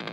It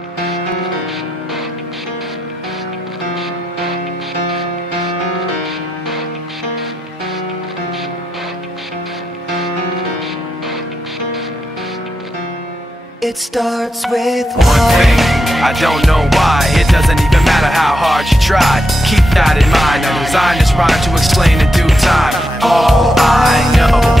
starts with one thing. I don't know why. It doesn't even matter how hard you try. Keep that in mind. I designed this rhyme to explain in due time. All I know,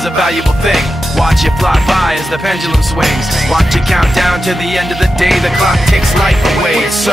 is a valuable thing. Watch it fly by as the pendulum swings. Watch it count down to the end of the day. The clock takes life away. It's so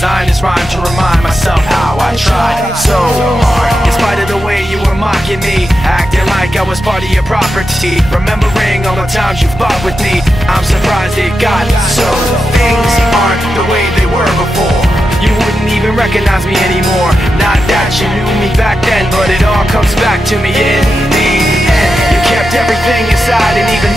designed this rhyme to remind myself how I tried so hard. In spite of the way you were mocking me, acting like I was part of your property. Remembering all the times you fought with me, I'm surprised it got so. Things aren't the way they were before. You wouldn't even recognize me anymore. Not that you knew me back then, but it all comes back to me in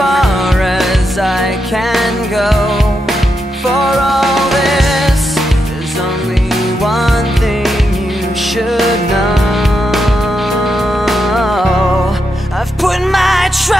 far as I can go. For all this, there's only one thing you should know. I've put my trust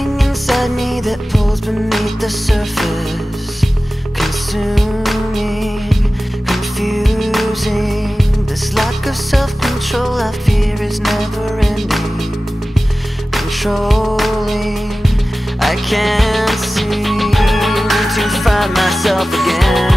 something inside me that pulls beneath the surface, consuming, confusing. This lack of self-control I fear is never ending, controlling. I can't seem to find myself again.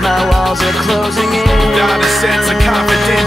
My walls are closing in. Not a sense of confidence.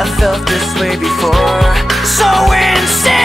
I felt this way before. So insecure.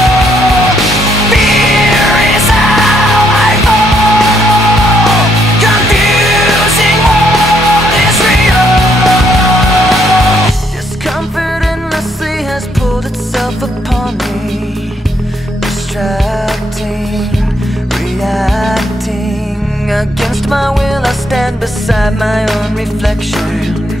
stand beside my own reflection.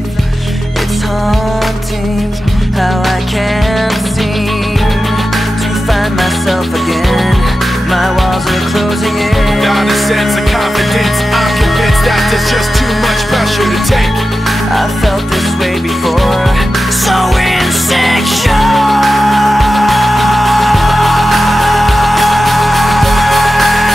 It's haunting how I can't seem To find myself again. My walls are closing in. Not a sense